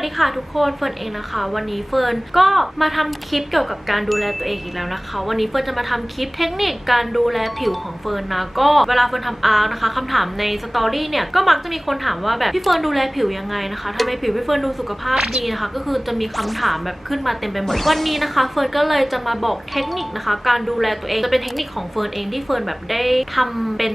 วัสดีค่ะทุกคนเฟิร์นเองนะคะ วันนี้เฟิร์นก็มาทำคลิปเกี่ยวกับการดูแลตัวเองอีกแล้วนะคะ วันนี้เฟิร์นจะมาทำคลิปเทคนิคการดูแลผิวของเฟิร์นนะก็เวลาเฟิร์นทำอาร์นะคะคำถามในสตอรี่เนี่ยก็มักจะมีคนถามว่าแบบพี่เฟิร์นดูแลผิวยังไงนะคะทำไมผิวพี่เฟิร์นดูสุขภาพดีนะคะ ก็คือจะมีคำถามแบบขึ้นมาเต็มไปหมดวันนี้นะคะ เฟิร์นก็เลยจะมาบอกเทคนิคนะคะ การดูแลตัวเองจะเป็นเทคนิคของเฟิร์นเองที่เฟิร์นแบบได้ทำเป็น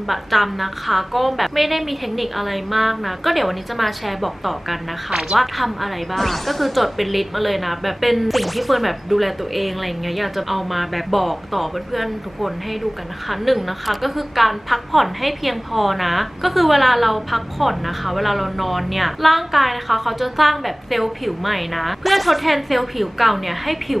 ประจำนะคะ ก็แบบไม่ได้มีเทคนิคอะไรมากนะ ก็เดี๋ยววันนี้จะมาแชร์บอกต่อกันนะคะว่าทำอะไรบ้าง ก็คือจดเป็นลิสต์มาเลยนะ แบบเป็นสิ่งที่เฟิร์นแบบดูแลตัวเองอะไรอย่างเงี้ยอยากจะเอามาแบบบอกต่อเพื่อนๆทุกคนให้ดูกันนะคะหนึ่งนะคะ ก็คือการพักผ่อนให้เพียงพอนะ ก็คือเวลาเราพักผ่อนนะคะ เวลาเรานอนเนี่ยร่างกายนะคะ เขาจะสร้างแบบเซลล์ผิวใหม่นะ เพื่อทดแทนเซลล์ผิวเก่าเนี่ยให้ผิว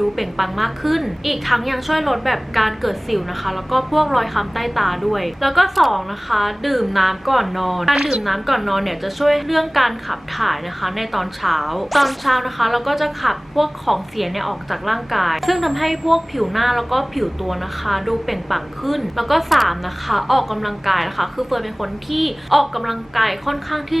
ดูเปล่งปลังมากขึ้น อีกทั้งยังช่วยลดแบบการเกิดสิวนะคะ แล้วก็พวกรอยค้ำใต้ตาด้วย แล้วก็สองนะคะ ดื่มน้ำก่อนนอน การดื่มน้ำก่อนนอนเนี่ยจะช่วยเรื่องการขับถ่ายนะคะ ในตอนเช้า ตอนเช้านะคะ เราก็จะขับพวกของเสียเนี่ยออกจากร่างกาย ซึ่งทำให้พวกผิวหน้าแล้วก็ผิวตัวนะคะ ดูเปล่งปลั่งขึ้น แล้วก็สามนะคะ ออกกำลังกายนะคะ คือเฟิร์นเป็นคนที่ออกกำลังกายค่อนข้างที่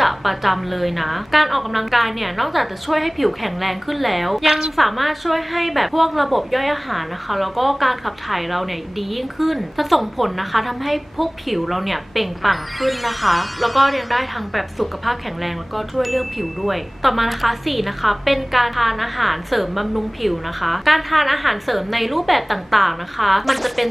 จะประจำเลยนะ การออกกำลังกายเนี่ยนอกจากจะช่วยให้ผิวแข็งแรงขึ้นแล้ว ยังสามารถช่วยให้แบบพวกระบบย่อยอาหารนะคะ แล้วก็การขับถ่ายเราเนี่ยดียิ่งขึ้นจะส่งผลนะคะทำให้พวกผิวเราเนี่ยเปล่งปลั่งขึ้นนะคะ แล้วก็ยังได้ทั้งแบบสุขภาพแข็งแรงแล้วก็ช่วยเรื่องผิวด้วย ต่อมานะคะ4นะคะ เป็นการทานอาหารเสริมบำรุงผิวนะคะ การทานอาหารเสริมในรูปแบบต่างๆนะคะ มันจะเป็น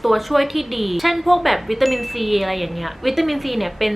ตัวช่วยที่ดี เช่นพวกแบบวิตามินซีอะไรอย่างเงี้ย วิตามินซีเนี่ยเป็น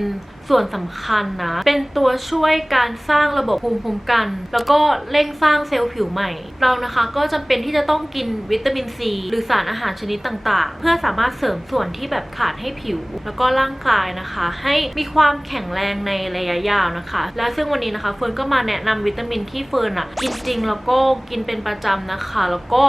ส่วนสำคัญนะ เป็นตัวช่วยการสร้างระบบภูมิคุ้มกัน แล้วก็เร่งสร้างเซลล์ผิวใหม่ เรานะคะก็จำเป็นที่จะต้องกินวิตามินซีหรือสารอาหารชนิดต่างๆ เพื่อสามารถเสริมส่วนที่แบบขาดให้ผิว แล้วก็ร่างกายนะคะ ให้มีความแข็งแรงในระยะยาวนะคะ และซึ่งวันนี้นะคะเฟิร์นก็มาแนะนำวิตามินที่เฟิร์นอะกินจริงแล้วก็กินเป็นประจำนะคะ แล้วก็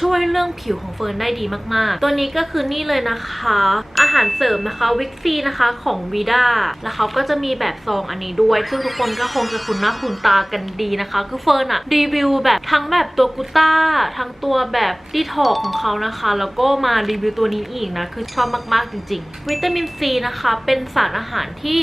ช่วยเรื่องผิวของเฟิร์นได้ดีมากๆ ตัวนี้ก็คือนี่เลยนะคะ อาหารเสริมนะคะวิกซีนะคะของวีด้าแล้วเขาก็จะมีแบบซองอันนี้ด้วย ซึ่งทุกคนก็คงจะคุ้นหน้าคุ้นตากันดีนะคะ คือเฟิร์นอะรีวิวแบบทั้งแบบตัวกูต้า ทั้งตัวแบบดีทอกของเขานะคะ แล้วก็มารีวิวตัวนี้อีกนะ คือชอบมากๆจริง ๆ วิตามินซีนะคะ เป็นสารอาหารที่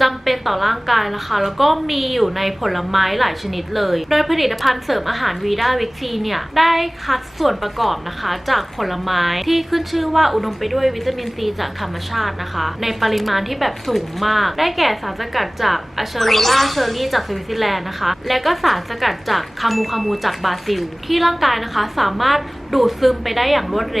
จำเป็นต่อร่างกายนะคะ แล้วก็มีอยู่ในผลไม้หลายชนิดเลย โดยผลิตภัณฑ์เสริมอาหารวีด้าวิกซีเนี่ย ได้คัดส่วนประกอบนะคะ จากผลไม้ที่ขึ้นชื่อว่าอุดมไปด้วยวิตามินซีจากธรรมชาตินะคะ ในปริมาณที่แบบสูงมาก ได้แก่สารสกัดจากอะเชโรล่าเชอร์รี่จากสวิตเซอร์แลนด์นะคะ และก็สารสกัดจากคามูคามูจากบราซิล ที่ร่างกายนะคะสามารถ ดูดซึมไปได้อย่างรวดเ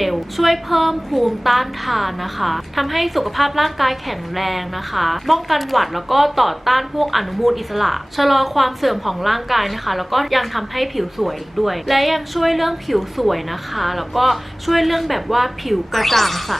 ร็ว ช่วยเพิ่มภูมิต้านทานนะคะทำให้สุขภาพร่างกายแข็งแรงนะคะ ป้องกันหวัดแล้วก็ต่อต้านพวกอนุมูลอิสระ ชะลอความเสื่อมของร่างกายนะคะ แล้วก็ยังทำให้ผิวสวยด้วย และยังช่วยเรื่องผิวสวยนะคะ แล้วก็ช่วยเรื่องแบบว่าผิวกระจ่างใส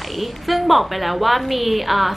ซึ่งบอกไปแล้วว่ามี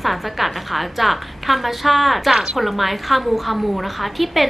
สารสกัดนะคะจากธรรมชาติจากผลไม้คามูคามูนะคะ ที่เป็น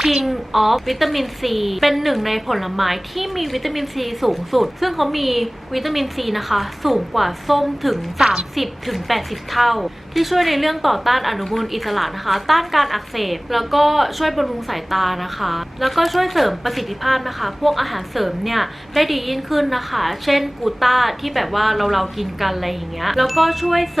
King of วิตามินซีเป็นหนึ่งในผลไม้ที่มีวิตามินซีสูงสุด ซึ่งเขามีวิตามินซีนะคะ สูงกว่าส้มถึง 30ถึง80 เท่า ที่ช่วยในเรื่องต่อต้านอนุมูลอิสระนะคะ ต้านการอักเสบ แล้วก็ช่วยบำรุงสายตานะคะ แล้วก็ช่วยเสริมประสิทธิภาพนะคะ พวกอาหารเสริมเนี่ยได้ดียิ่งขึ้นนะคะ เช่นกูต้าที่แบบว่าเราเรากินกันอะไรอย่างเงี้ยแล้วก็ช่วยเส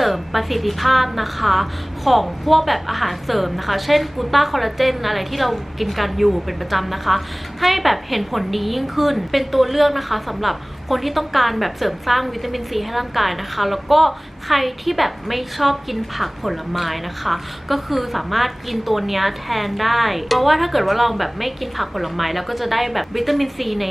ริมประสิทธิภาพนะคะ ของพวกแบบอาหารเสริมนะคะ เช่นกูต้าคอลลาเจนอะไรที่เรากินกันอยู่เป็นประจำนะคะ ให้แบบเห็นผลดียิ่งขึ้น เป็นตัวเลือกนะคะสำหรับคนที่ต้องการแบบเสริมสร้างวิตามินซีให้ร่างกายนะคะ แล้วก็ใครที่แบบไม่ชอบกินผักผลไม้นะคะ ก็คือสามารถกินตัวเนี้ยแทนได้ เพราะว่าถ้าเกิดว่าเราแบบไม่กินผักผลไม้แล้วก็จะได้แบบวิตามินซีใน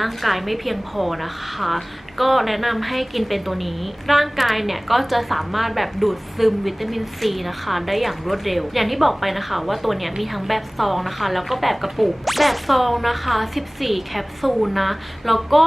ร่างกายไม่เพียงพอนะคะ ก็แนะนำให้กินเป็นตัวนี้ ร่างกายเนี่ยก็จะสามารถแบบดูดซึมวิตามินซีนะคะ ได้อย่างรวดเร็ว อย่างที่บอกไปนะคะว่าตัวเนี้ยมีทั้งแบบซองนะคะ แล้วก็แบบกระปุก แบบซองนะคะ 14 แคปซูลนะ แล้วก็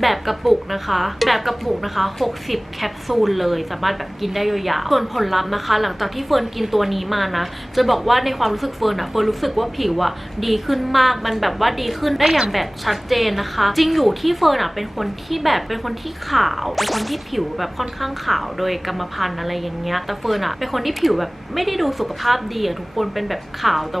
แบบกระปุกนะคะ แบบกระปุกนะคะ 60 แคปซูลเลย สามารถแบบกินได้ยาวๆส่วนผลลัพธ์นะคะ หลังจากที่เฟิร์นกินตัวนี้มานะ จะบอกว่าในความรู้สึกเฟิร์นอะเฟิร์นรู้สึกว่าผิวอะดีขึ้นมากมันแบบว่าดีขึ้นได้อย่างแบบชัดเจนนะคะ จริงอยู่ที่เฟิร์นอะเป็นคนที่แบบเป็นคนที่ขาวเป็นคนที่ผิวแบบค่อนข้างขาวโดยกรรมพันธุ์อะไรอย่างเงี้ยแต่เฟิร์นอะเป็นคนที่ผิวแบบไม่ได้ดูสุขภาพดีอะทุกคนเป็นแบบขาวแต่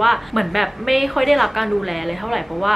ว่าเหมือนแบบไม่ค่อยได้รับการดูแลเลยเท่าไหร่เพราะว่า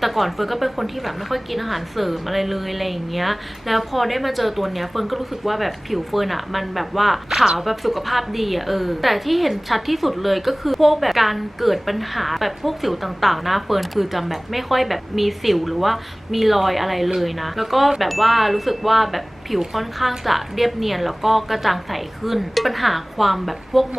แต่ก่อนเฟิร์นก็เป็นคนที่แบบไม่ค่อยกินอาหารเสริมอะไรเลยอะไรอย่างเงี้ย แล้วพอได้มาเจอตัวเนี้ยเฟิร์นก็รู้สึกว่าแบบผิวเฟิร์นอะมันแบบว่าขาวแบบสุขภาพดีอะเออ แต่ที่เห็นชัดที่สุดเลยก็คือพวกแบบการเกิดปัญหาแบบพวกสิวต่างๆหน้าเฟิร์นคือจะแบบไม่ค่อยแบบมีสิวหรือว่ามีรอยอะไรเลยนะ แล้วก็แบบว่ารู้สึกว่าแบบ ผิวค่อนข้างจะเรียบเนียนแล้วก็กระจ่างใสขึ้น ปัญหาความแบบพวกหม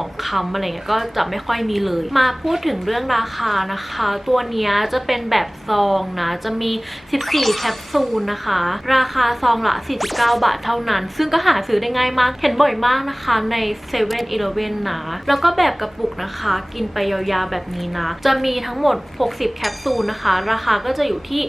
องคล้ำอะไรเงี้ยก็จะไม่ค่อยมีเลย มาพูดถึงเรื่องราคานะคะ ตัวเนี้ยจะเป็นแบบซองนะจะมี 14 แคปซูลนะคะ ราคาซองละ 49 บาทเท่านั้น ซึ่งก็หาซื้อได้ง่ายมาก เห็นบ่อยมากนะคะใน7 e เ e ่ e อนะ แล้วก็แบบกระปุกนะคะ กินไปยาวๆแบบนี้นะ จะมีทั้งหมด 60 แคปซูลนะคะ ราคาก็จะอยู่ที่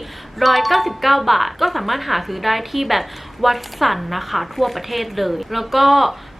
199 บาท ก็สามารถหาซื้อได้ที่แบบวัดสันนะคะ ทั่วประเทศเลย แล้วก็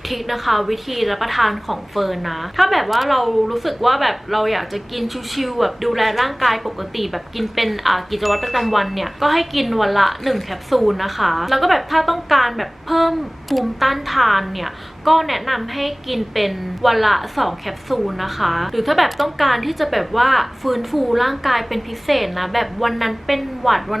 ทริคนะคะ วิธีรับประทานของเฟิร์นนะ ถ้าแบบว่าเรารู้สึกว่าแบบเราอยากจะกินชิวๆแบบดูแลร่างกายปกติ แบบกินเป็นอ่ากิจวัตรประจำวันเนี่ย ก็ให้กินวันละ 1 แคปซูลนะคะ แล้วก็แบบถ้าต้องการแบบเพิ่มภูมิต้านทานเนี่ย ก็แนะนำให้กินเป็นวันละ 2 แคปซูลนะคะ หรือถ้าแบบต้องการที่จะแบบว่าฟื้นฟูร่างกายเป็นพิเศษนะ แบบวันนั้นเป็นหวัดวัน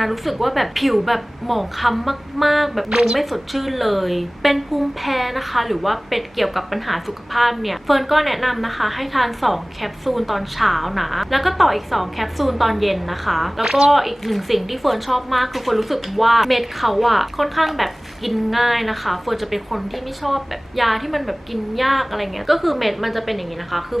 นั้นรู้สึกว่าแบบผิวแบบหมองคล้ำมาก ๆ แบบดูไม่สดชื่นเลย เป็นภูมิแพ้นะคะหรือว่าเป็นเกี่ยวกับปัญหาสุขภาพเนี่ยเฟิร์นก็แนะนำนะคะให้ทาน 2 แคปซูลตอนเช้านะแล้วก็ต่ออีก 2 แคปซูลตอนเย็นนะคะ แล้วก็อีกหนึ่งสิ่งที่เฟิร์นชอบมากคือเฟิร์นรู้สึกว่าเม็ดเขาอะค่อนข้างแบบกินง่ายนะคะเฟิร์นจะเป็นคนที่ไม่ชอบแบบยาที่มันแบบกินยากอะไรเงี้ยก็คือเม็ดมันจะเป็นอย่างนี้นะคะ คือ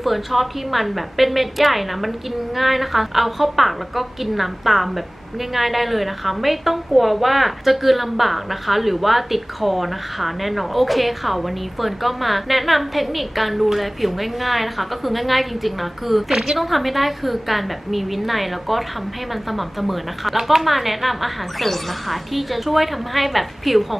เฟิร์นชอบที่มันแบบเป็นเม็ดใหญ่นะมันกินง่ายนะคะ เอาเข้าปากแล้วก็กินน้ำตามแบบ ง่าย ๆได้เลยนะคะ ไม่ต้องกลัวว่าจะกลืนลำบากนะคะ หรือว่าติดคอนะคะ แน่นอนโอเคค่ะวันนี้เฟิร์นก็มา แนะนำเทคนิคการดูแลผิวง่าย ๆนะคะ ก็คือง่าย ๆ จริงๆนะคือ สิ่งที่ต้องทำให้ได้คือการแบบมีวินัยแล้วก็ทำให้มันสม่ำเสมอนะคะ แล้วก็มาแนะนำอาหารเสริมนะคะ ที่จะช่วยทำให้แบบผิวขอ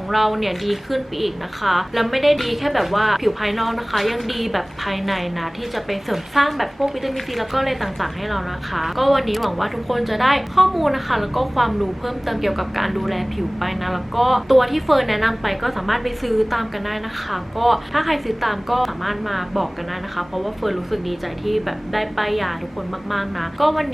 งเราเนี่ยดีขึ้นไปอีกนะคะ แล้วไม่ได้ดีแค่แบบว่าผิวภายนอกนะคะ ยังดีแบบภายในนะที่จะไปเสริมสร้างแบบพวกวิตามินซีแล้วก็อะไรต่างๆ ให้เรานะคะ ก็วันนี้หวังว่าทุกคนจะได้ข้อมูลนะคะแล้วก็ความรู้เพิ่มเติมเกี่ยวกับการดูแลผิวไปนะ แล้วก็ตัวที่เฟิร์นแนะนำไปก็สามารถไปซื้อตามกันได้นะคะ ก็ถ้าใครซื้อตามก็สามารถมาบอกกันได้นะคะ เพราะว่าเฟิร์นรู้สึกดีใจที่แบบได้ป้ายยาทุกคนมากๆนะ ก็วัน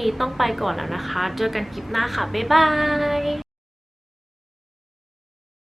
นี้ต้องไปก่อนแล้วนะคะ เจอกันคลิปหน้าค่ะ บ๊ายบาย